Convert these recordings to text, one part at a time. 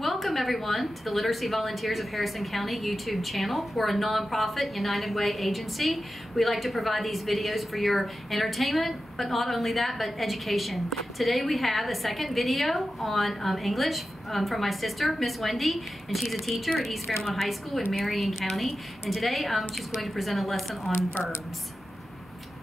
Welcome everyone to the Literacy Volunteers of Harrison County YouTube channel. We're a nonprofit United Way agency. We like to provide these videos for your entertainment, but not only that, but education. Today we have a second video on um, English um, from my sister, Miss Wendy, and she's a teacher at East Fairmont High School in Marion County. And today um, she's going to present a lesson on verbs.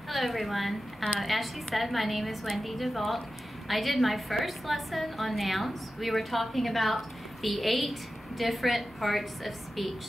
Hello everyone. Uh, as she said, my name is Wendy DeVault. I did my first lesson on nouns. We were talking about the eight different parts of speech.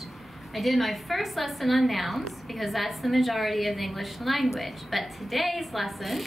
I did my first lesson on nouns because that's the majority of the English language, but today's lesson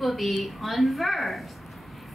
will be on verbs.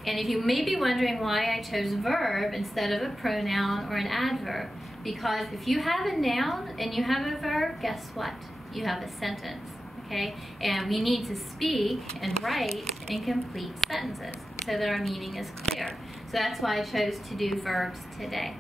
And if you may be wondering why I chose verb instead of a pronoun or an adverb, because if you have a noun and you have a verb, guess what? You have a sentence, okay? And we need to speak and write in complete sentences so that our meaning is clear. That's why I chose to do verbs today.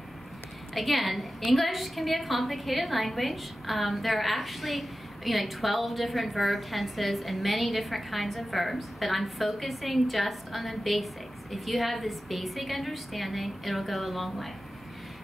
Again, English can be a complicated language. Um, there are actually you know, like 12 different verb tenses and many different kinds of verbs, but I'm focusing just on the basics. If you have this basic understanding, it'll go a long way.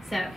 So,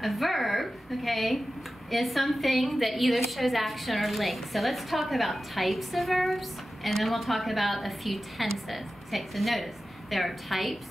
a verb, okay, is something that either shows action or link. So let's talk about types of verbs, and then we'll talk about a few tenses. Okay, so notice, there are types,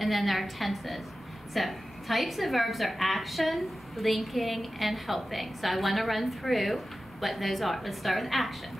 and then there are tenses. So types of verbs are action, linking, and helping. So I want to run through what those are. Let's start with action.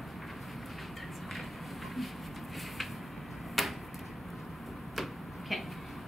Okay,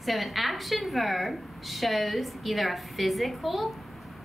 so an action verb shows either a physical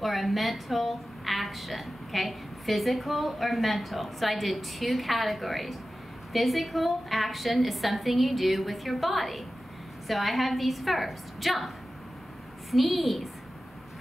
or a mental action, okay? Physical or mental. So I did two categories. Physical action is something you do with your body. So I have these verbs. Jump, sneeze,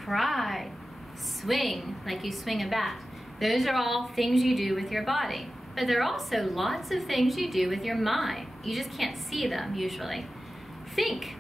cry, swing, like you swing a bat. Those are all things you do with your body. But there are also lots of things you do with your mind. You just can't see them usually. Think,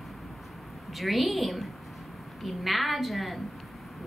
dream, imagine,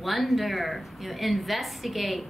wonder, you know, investigate.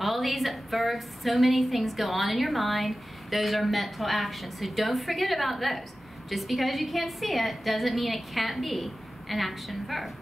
All these verbs, so many things go on in your mind. Those are mental actions. So don't forget about those. Just because you can't see it doesn't mean it can't be an action verb.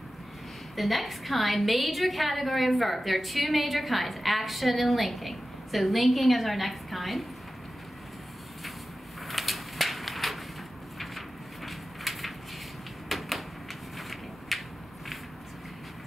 The next kind, major category of verb. There are two major kinds, action and linking. So linking is our next kind.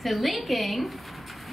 So linking,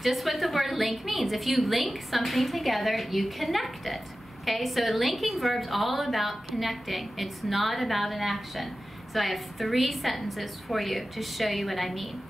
just what the word link means. If you link something together, you connect it. Okay, so a linking verb's all about connecting. It's not about an action. So I have three sentences for you to show you what I mean.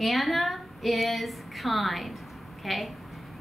Anna is kind, okay?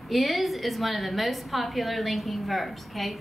Is is one of the most popular linking verbs, okay?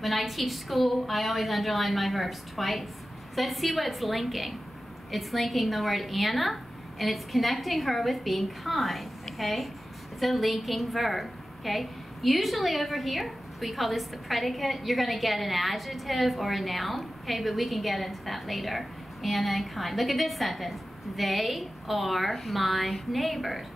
When I teach school, I always underline my verbs twice. So let's see what it's linking. It's linking the word Anna, and it's connecting her with being kind, okay? It's a linking verb, okay? Usually over here, we call this the predicate. You're going to get an adjective or a noun, okay, but we can get into that later. Anna and kind. Look at this sentence. They are my neighbors.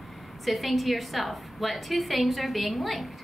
So think to yourself, what two things are being linked?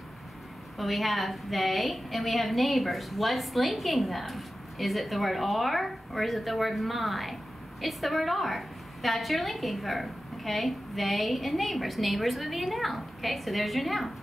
Well, we have they and we have neighbors. What's linking them? Is it the word are or is it the word my? It's the word are. That's your linking verb, okay? They and neighbors. Neighbors would be a noun, okay? So there's your noun.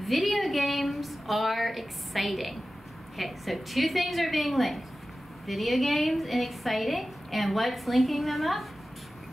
Video games are exciting. Okay, so two things are being linked. Video games and exciting. And what's linking them up?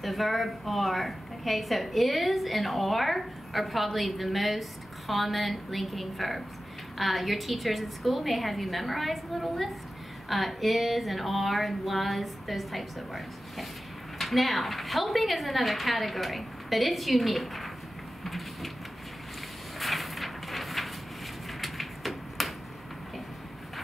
The verb are. Okay, so is and are are probably the most common linking verbs. Uh, your teachers at school may have you memorize a little list. Uh, is and are and was, those types of words. Okay. Now, helping is another category, but it's unique.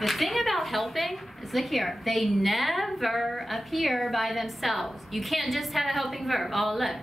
The thing about helping is look here, they never appear by themselves. You can't just have a helping verb all alone.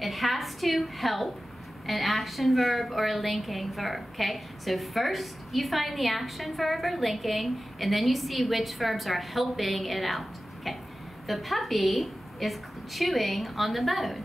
It has to help an action verb or a linking verb, okay? So first you find the action verb or linking, and then you see which verbs are helping it out, okay? The puppy is chewing on the bone.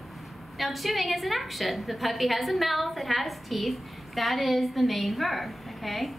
Now chewing is an action. The puppy has a mouth, it has teeth. That is the main verb, okay?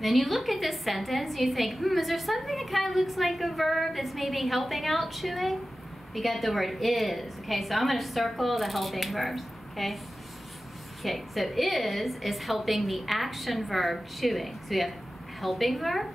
Then you look at this sentence you think, hmm, is there something that kind of looks like a verb that's maybe helping out chewing? we got the word is. Okay, so I'm going to circle the helping verbs. Okay. Okay, so is is helping the action verb chewing. So we have helping verb,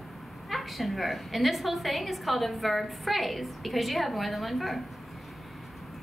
action verb. And this whole thing is called a verb phrase because you have more than one verb.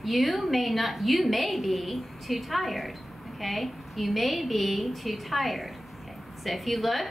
You may not you may be too tired. Okay? You may be too tired. Okay. So if you look,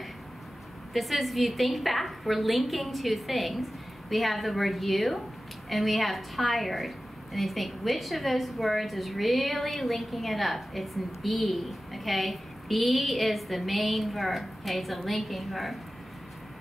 this is if you think back, we're linking two things. We have the word you and we have tired. And you think, which of those words is really linking it up? It's be, okay? Be is the main verb, okay? It's a linking verb.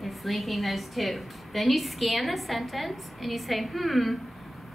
It's linking those two. Then you scan the sentence and you say, hmm,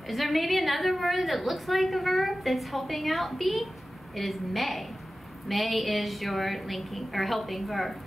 is there maybe another word that looks like a verb that's helping out be? It is may. May is your linking or helping verb.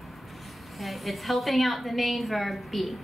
Okay, it's helping out the main verb be.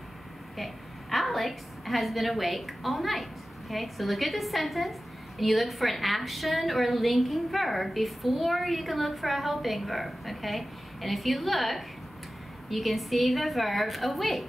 Okay, Alex has been awake all night. Okay, so look at the sentence and you look for an action or a linking verb before you can look for a helping verb. Okay, and if you look, you can see the verb awake.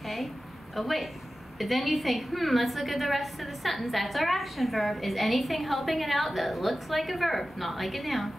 Okay, awake. But then you think, hmm, let's look at the rest of the sentence. That's our action verb. Is anything helping it out that looks like a verb, not like a noun?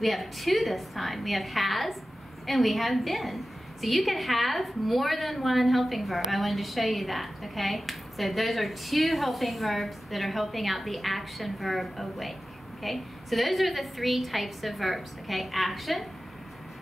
We have two this time. We have has and we have been. So you can have more than one helping verb. I wanted to show you that, okay? So those are two helping verbs that are helping out the action verb awake, okay? So those are the three types of verbs, okay? Action,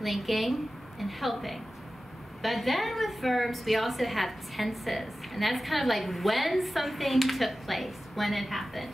linking, and helping. But then with verbs, we also have tenses. And that's kind of like when something took place, when it happened.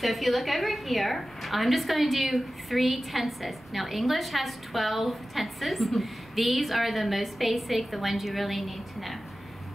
So if you look over here, I'm just going to do three tenses. Now English has 12 tenses. These are the most basic, the ones you really need to know.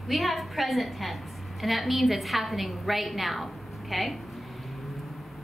We have present tense, and that means it's happening right now, okay?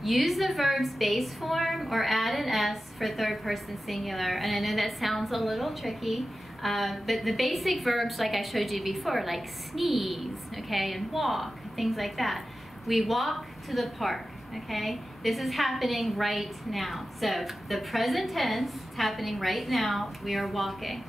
Use the verb's base form or add an S for third person singular. And I know that sounds a little tricky, uh, but the basic verbs like I showed you before, like sneeze, okay, and walk, things like that. We walk to the park okay? This is happening right now. So the present tense is happening right now. We are walking.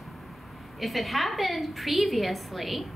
If it happened previously,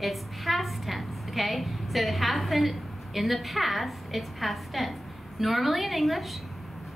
it's past tense, okay? So it happened in the past, it's past tense. Normally in English,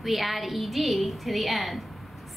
we add ed to the end.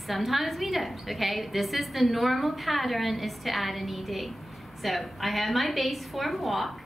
Sometimes we don't, okay? This is the normal pattern is to add an ed. So I have my base form walk.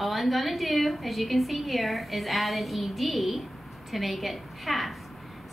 All I'm going to do, as you can see here, is add an ED to make it past.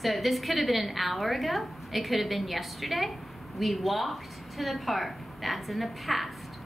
So this could have been an hour ago. It could have been yesterday. We walked to the park. That's in the past.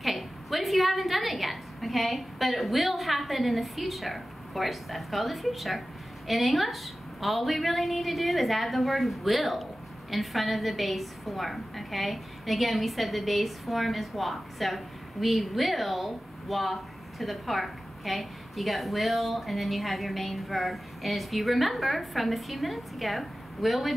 Okay, what if you haven't done it yet? Okay, but it will happen in the future. Of course, that's called the future. In English, all we really need to do is add the word will in front of the base form, okay? And again, we said the base form is walk. So we will walk to the park. Okay, you got will, and then you have your main verb. And if you remember from a few minutes ago, will would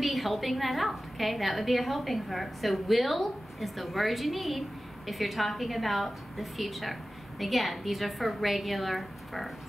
be helping that out. Okay, that would be a helping verb. So will is the word you need if you're talking about the future. Again, these are for regular verbs.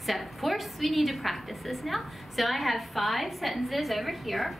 So, of course, we need to practice this now. So I have five sentences over here.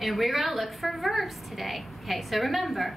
And we're going to look for verbs today. Okay, so remember,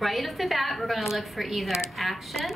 right off the bat, we're going to look for either action,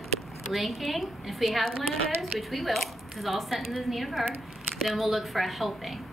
linking, if we have one of those, which we will, because all sentences need a verb, then we'll look for a helping.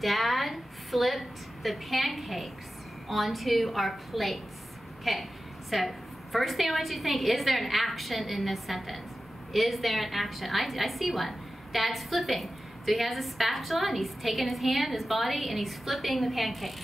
Dad flipped the pancakes onto our plates. Okay, so first thing I want you to think, is there an action in this sentence? Is there an action? I, I see one. Dad's flipping. So he has a spatula and he's taking his hand, his body, and he's flipping the pancake.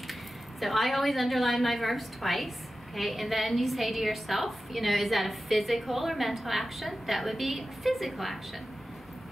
So I always underline my verbs twice. Okay, and then you say to yourself, you know, is that a physical or mental action? That would be physical action.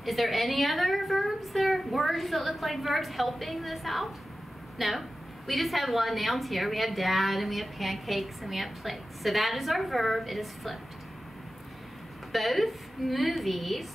Is there any other verbs there, words that look like verbs helping this out? No. We just have one nouns here. We have dad and we have pancakes and we have plates. So that is our verb. It is flipped. Both movies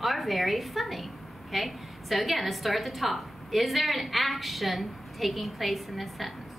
are very funny. Okay? So again, let's start at the top. Is there an action taking place in this sentence?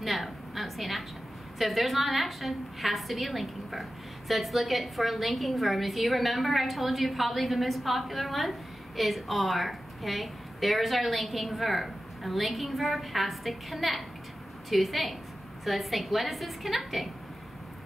No, I don't see an action. So if there's not an action, has to be a linking verb. So let's look at for a linking verb. If you remember, I told you probably the most popular one is are. Okay, there's our linking verb. A linking verb has to connect two things. So let's think, what is this connecting?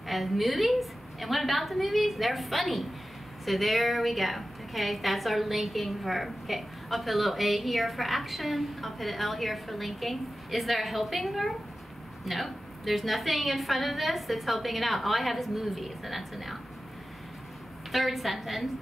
as movies. And what about the movies? They're funny. So there we go. Okay, that's our linking verb. Okay, I'll put a little A here for action. I'll put an L here for linking. Is there a helping verb? No. There's nothing in front of this that's helping it out. All I have is movies, and that's a noun. Third sentence.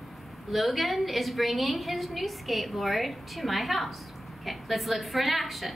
Logan is bringing his new skateboard to my house. Okay, let's look for an action.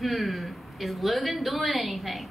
Hmm, is Logan doing anything?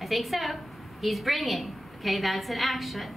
I think so. He's bringing. Okay, that's an action.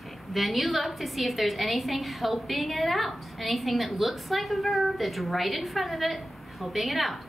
Okay. Then you look to see if there's anything helping it out. Anything that looks like a verb that's right in front of it, helping it out.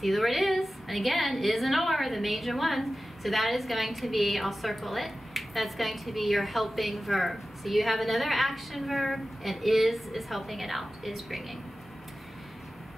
See the word is, and again, is and are the major ones. So that is going to be, I'll circle it, that's going to be your helping verb. So you have another action verb, and is is helping it out, is bringing.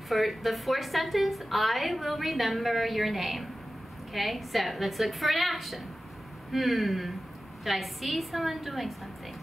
For the fourth sentence, I will remember your name. Okay, so let's look for an action. Hmm, did I see someone doing something?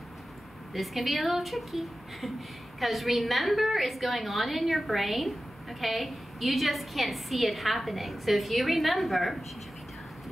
This can be a little tricky because remember is going on in your brain, okay? You just can't see it happening. So if you remember,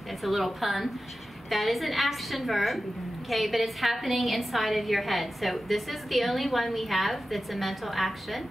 it's a little pun, that is an action verb, okay, but it's happening inside of your head. So this is the only one we have that's a mental action.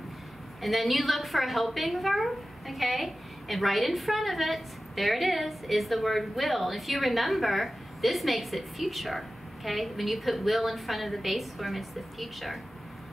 And then you look for a helping verb, okay? And right in front of it, there it is, is the word will. If you remember, this makes it future, okay? When you put will in front of the base form, it's the future.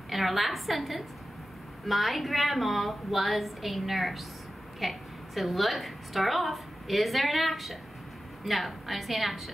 And our last sentence, my grandma was a nurse. Okay, so look, start off, is there an action? No, I don't see an action.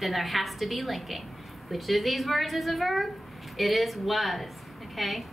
Then there has to be linking. Which of these words is a verb? It is was, okay?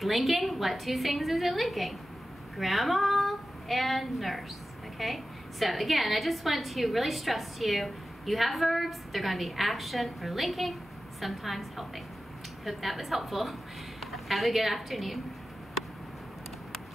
Linking, what two things is it linking? Grandma and nurse, okay? So again, I just want to really stress to you, you have verbs, they're going to be action or linking, sometimes helping. Hope that was helpful. Have a good afternoon.